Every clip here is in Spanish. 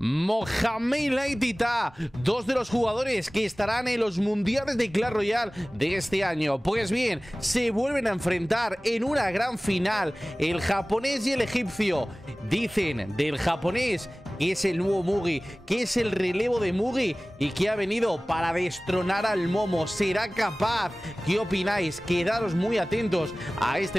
Mohamed Laitita, dos de los jugadores que estarán en los mundiales de Clash Royale de este año. Pues bien, se vuelven a enfrentar en una gran final el japonés y el egipcio. Dicen del japonés que es el nuevo Mugi, que es el relevo de Mugi y que ha venido para destronar al Momo. ¿Será capaz? ¿Qué opináis? Quedaros muy atentos a este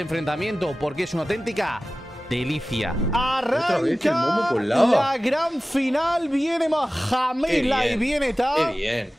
enfrentamiento porque es una auténtica delicia. Arranca la gran final. Viene Mohamed y viene Qué bien.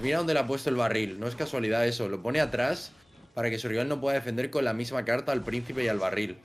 Mira dónde le ha puesto el barril. No es casualidad eso. Lo pone atrás para que su rival no pueda defender con la misma carta al príncipe y al barril.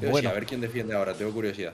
bueno. a ver quién defiende ahora. Tengo curiosidad.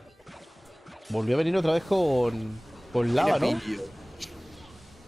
Volvió a venir otra vez con, con lava, ¿no?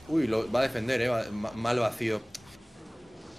Uy, lo, va a defender, ¿eh? mal vacío.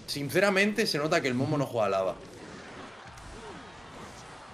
Sinceramente, se nota que el Momo no juega lava.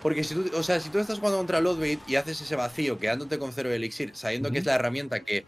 Porque si tú, o sea, si tú estás jugando contra Lodbait y haces ese vacío quedándote con cero elixir, sabiendo que es la herramienta que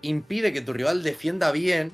impide que tu rival defienda bien,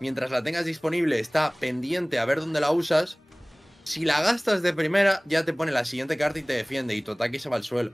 mientras la tengas disponible, está pendiente a ver dónde la usas. Si la gastas de primera, ya te pone la siguiente carta y te defiende, y tu ataque se va al suelo.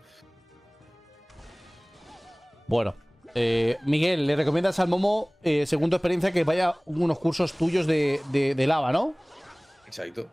Bueno, eh, Miguel, le recomiendas al Momo, eh, según tu experiencia, que vaya unos cursos tuyos de, de lava, ¿no? Exacto.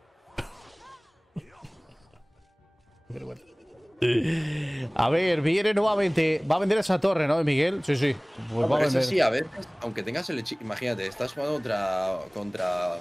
A ver, viene nuevamente. Va a vender esa torre, ¿no, Miguel? Sí, sí. Pues va a vender. sí, a ver, aunque tengas el Imagínate, estás jugando contra, contra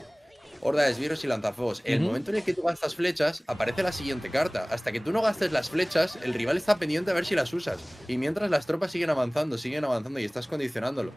horda de esbirros y lanzafuegos. El momento en el que tú gastas flechas, aparece la siguiente carta. Hasta que tú no gastes las flechas, el rival está pendiente a ver si las usas. Y mientras las tropas siguen avanzando, siguen avanzando y estás condicionándolo.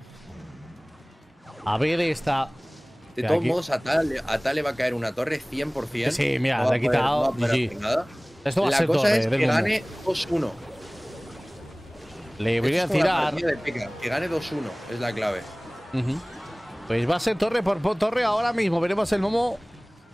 A ver esta. De todos modos, a tal, le va a caer una torre 100%. Sí, mira, le ha quitado. Esto va a ser cosa es que gane 2-1. Le voy a tirar. Que gane 2-1 es la clave. Pues va a ser torre por torre ahora mismo. Veremos el Momo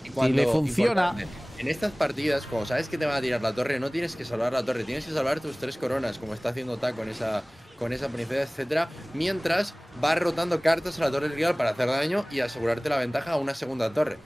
y si le funciona. En estas partidas, como sabes que te van a tirar la torre, no tienes que salvar la torre, tienes que salvar tus tres coronas, como está haciendo Ta con esa, con esa princesa, etcétera, mientras vas rotando cartas a la torre rival para hacer daño y asegurarte la ventaja a una segunda torre.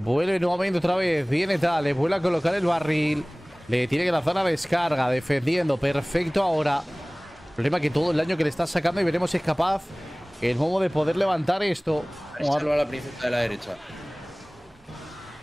Vuelve nuevamente otra vez. Viene tal. Le vuelve a colocar el barril. Le tiene que lanzar la descarga. Defendiendo. Perfecto ahora. problema que todo el daño que le está sacando y veremos si es capaz el modo de poder levantar esto. Vamos a la princesa de la derecha.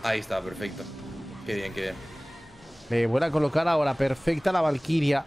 Ahí está, perfecto. Qué bien, qué bien. Le vuelve a colocar ahora perfecta la Valkyria.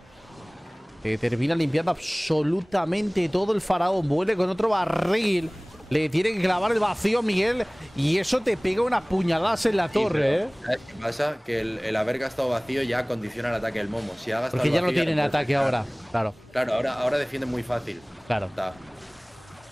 Que termina limpiando absolutamente todo el faraón. Vuelve con otro barril. Le tiene que clavar el vacío, Miguel. Y eso te pega unas puñaladas en la torre, ¿eh? ¿Sabes qué pasa? Que el, haber gastado vacío ya condiciona el ataque del Momo. Si ha Porque ya no tienen ataque ahora. Claro. Claro, ahora, ahora defiende muy fácil. Claro.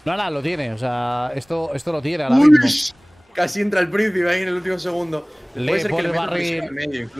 No, no, lo tiene. O sea, esto, esto lo tiene ahora mismo. Casi entra el príncipe ahí en el último segundo. Le Puede ser que el barril.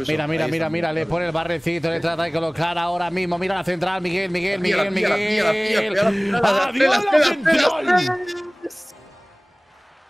mira, mira, mira, mira, le pone el barrecito, le trata de colocar ahora mismo. Mira la central, Miguel, Miguel, Miguel, Miguel. ¡Adiós la central!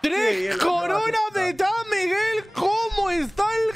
¡Tres coronas de Tan Miguel! ¿Cómo está el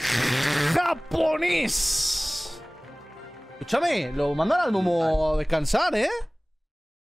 japonés? Escúchame, lo mandan al Momo a descansar, ¿eh?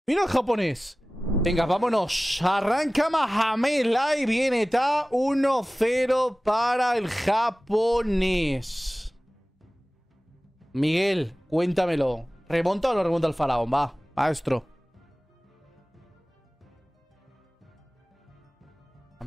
Mira el japonés. Venga, vámonos. Arranca Mahamed y viene Ta 1-0 para el japonés. Miguel, cuéntamelo. ¿Remonta o no remonta el faraón? Va, maestro.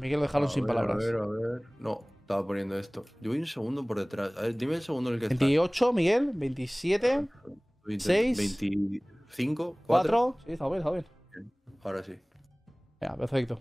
Miguel dejaron sin palabras. A ver, a ver. No, estaba poniendo esto. Yo voy un segundo por detrás. A ver, dime el segundo en el que 28, Miguel. 27. 6. 25. 4. Sí, está bien, está bien. Ahora sí. Ya, perfecto.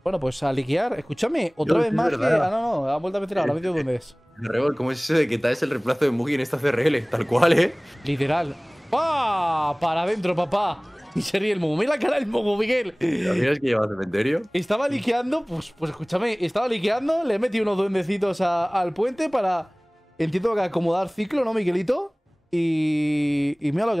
Bueno, pues a liquear. Escúchame, otra vez más que. Ah, no, no, ha vuelto a meter ahora. ¿Metido dónde es? Rebol, ¿cómo es eso de que es el reemplazo de Mugi en esta CRL? Tal cual, ¿eh? Literal. ¡Pah! Para adentro, papá. Y se ríe el momo. Mira la cara del momo, Miguel. ¿Sabías que lleva cementerio? Estaba liqueando, pues, pues escúchame, estaba liqueando, le he metido unos duendecitos al puente para. Entiendo que acomodar ciclo, ¿no, Miguelito? Y. Y mira lo que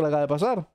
le acaba de pasar.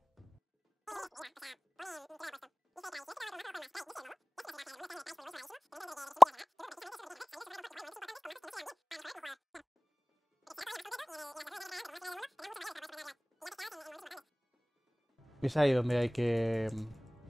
Es ahí donde hay que...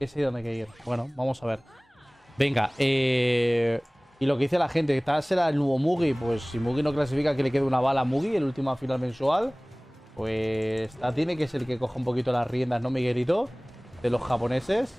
Es ahí donde hay que ir. Bueno, vamos a ver. Venga, eh... Y lo que dice la gente, que será el nuevo Mugi. Pues si Mugi no clasifica que le quede una bala a Mugi, el último final mensual. Pues tiene que ser el que coja un poquito las riendas, ¿no, Miguelito? De los japoneses.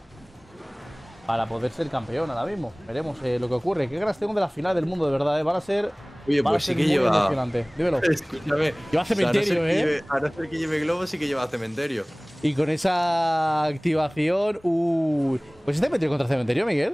Para poder ser campeón ahora mismo. Veremos eh, lo que ocurre. Qué ganas tengo de la final del mundo, de verdad. ¿eh? Van a ser. Oye, pues sí que lleva. Dímelo. Escúchame. Lleva o sea, a no cementerio, ¿eh? lleve- A no ser que lleve globo, sí que lleva cementerio. Y con esa activación. Uy. Pues este metido contra cementerio, Miguel.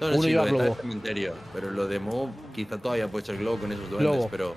No, no, Uno sí, lleva globo. cementerio. Pero lo de Mo, quizá todavía puede echar globo con esos duendes, Globo. pero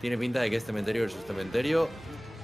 tiene pinta de que es cementerio versus cementerio.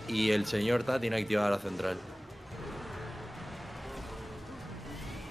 Y el señor Ta tiene activada la central.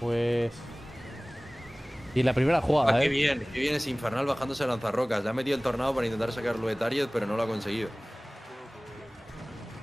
Pues. Y la primera jugada, Ah, qué ¿eh? bien, qué bien ese infernal bajándose a lanzarrocas. Le ha metido el tornado para intentar sacarlo de Target, pero no lo ha conseguido.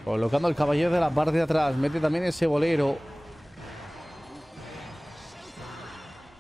Colocando el caballero de la parte de atrás. Mete también ese bolero.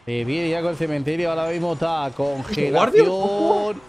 Se viene ya con el cementerio. Ahora mismo está guardia? Ojo. congelación.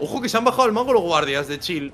Ojo que se han bajado el mago los guardias de chill.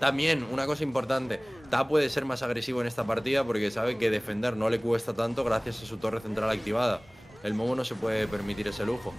También, una cosa importante. Ta puede ser más agresivo en esta partida porque sabe que defender no le cuesta tanto gracias a su torre central activada. El Momo no se puede permitir ese lujo.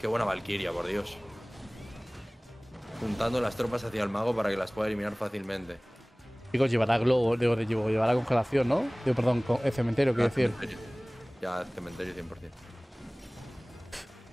Qué buena Valkyria, por Dios. Juntando las tropas hacia el mago para que las pueda eliminar fácilmente. Chicos, llevará globo. Digo, digo, llevará congelación, ¿no? Digo, perdón, con- el cementerio, quiero decir. cementerio. Ya, cementerio 100%.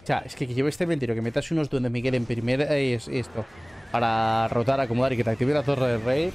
O sea, es que que lleves cementerio, que metas unos duendes, Miguel, en primer es esto. Para rotar, acomodar y que te active la torre del rey.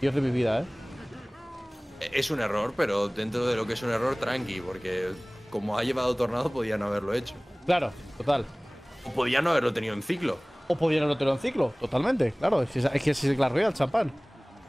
Dios de mi vida, ¿eh? Es un error, pero dentro de lo que es un error, tranqui, porque como ha llevado tornado, podía no haberlo hecho. Claro, total. O podía no haberlo tenido en ciclo. O podían no tenerlo en ciclo, totalmente, claro. Es que es que es el Clash Royale, champán.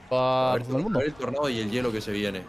Para ver, todo el mundo. el tornado y el hielo que se viene.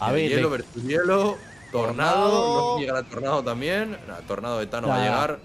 A El ver, hielo le- versus hielo, tornado, Tornado. no llegará tornado también. Nah, tornado de Tano va a llegar.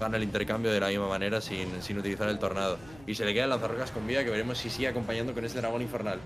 Gana el intercambio de la misma manera sin, sin utilizar el tornado. Y se le queda el lanzarrocas con vida que veremos si sigue acompañando con este dragón infernal.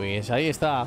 Pues ahí está.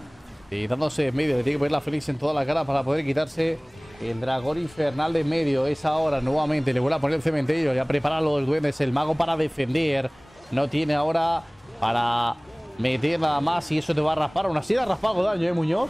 Y dándose en medio, le tiene que poner la Félix en toda la cara para poder quitarse el dragón infernal de medio. Es ahora nuevamente, le vuelve a poner el cementerio, ya prepara los duendes, el mago para defender. No tiene ahora para meter nada más y eso te va a raspar. Aún así le ha raspado algo daño, ¿eh, Muñoz?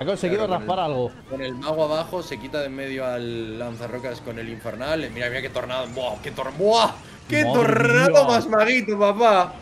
Ha conseguido Claro, raspar el- algo. Con el mago abajo se quita de en medio al lanzarrocas con el infernal. Mira, mira qué tornado. ¡Buah! ¡Qué, tor ¡Buah! ¡Qué tornado más maguito, papá!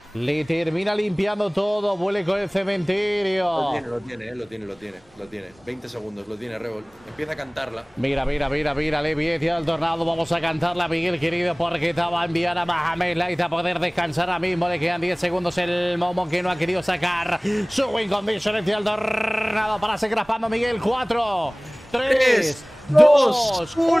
Le termina limpiando todo, vuele con el Lo cementerio. tiene, lo tiene, eh, lo tiene, lo tiene, lo tiene. 20 segundos, lo tiene Revol. Empieza a cantarla. Mira, mira, mira, mira, le viene al tornado. Vamos a cantarla, Miguel, querido, porque va a enviar a Mohamed Light a poder descansar ahora mismo. Le quedan 10 segundos el Momo que no ha querido sacar su win condition el tornado para seguir raspando, Miguel. 4, 3, Tres, 2, dos, 1.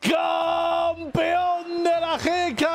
Campeón de la GKR.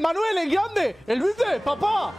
Manuel, en grande. El bíceps, papá.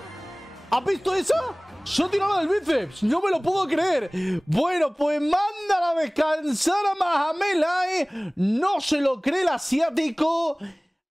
¿Has visto esa? Ha tirado del bíceps, no me lo puedo creer. Bueno, pues mándala a descansar a Mahamed Lai. No se lo cree el asiático.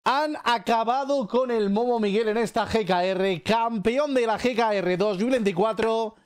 Han acabado con el Momo Miguel en esta GKR. Campeón de la GKR 2024.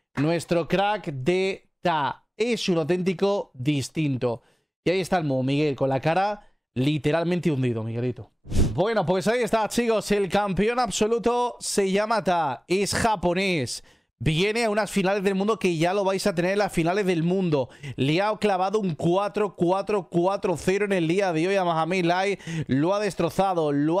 Nuestro crack de Ta. Es un auténtico distinto. Y ahí está el Momo Miguel con la cara literalmente hundido, Miguelito. Bueno, pues ahí está, chicos. El campeón absoluto se llama Ta. Es japonés. Viene a unas finales del mundo que ya lo vais a tener en las finales del mundo. Le ha clavado un 4-4-4-0 en el día de hoy a Mahamed Lai. Lo ha destrozado, lo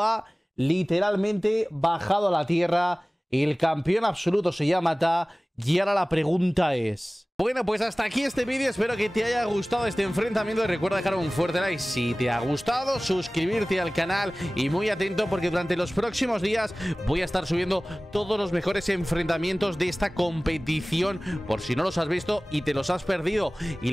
ha literalmente bajado a la tierra. El campeón absoluto se llama Ta. Y ahora la pregunta es... Bueno, pues hasta aquí este vídeo. Espero que te haya gustado este enfrentamiento. Recuerda dejar un fuerte like si te ha gustado, suscribirte al canal y muy atento porque durante los próximos días voy a estar subiendo todos los mejores enfrentamientos de esta competición por si no los has visto y te los has perdido. Y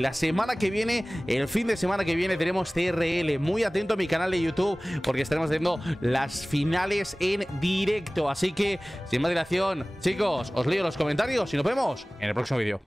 la semana que viene, el fin de semana que viene, tenemos TRL. Muy atento a mi canal de YouTube porque estaremos haciendo las finales en directo. Así que, sin más dilación, chicos, os leo los comentarios y nos vemos en el próximo vídeo.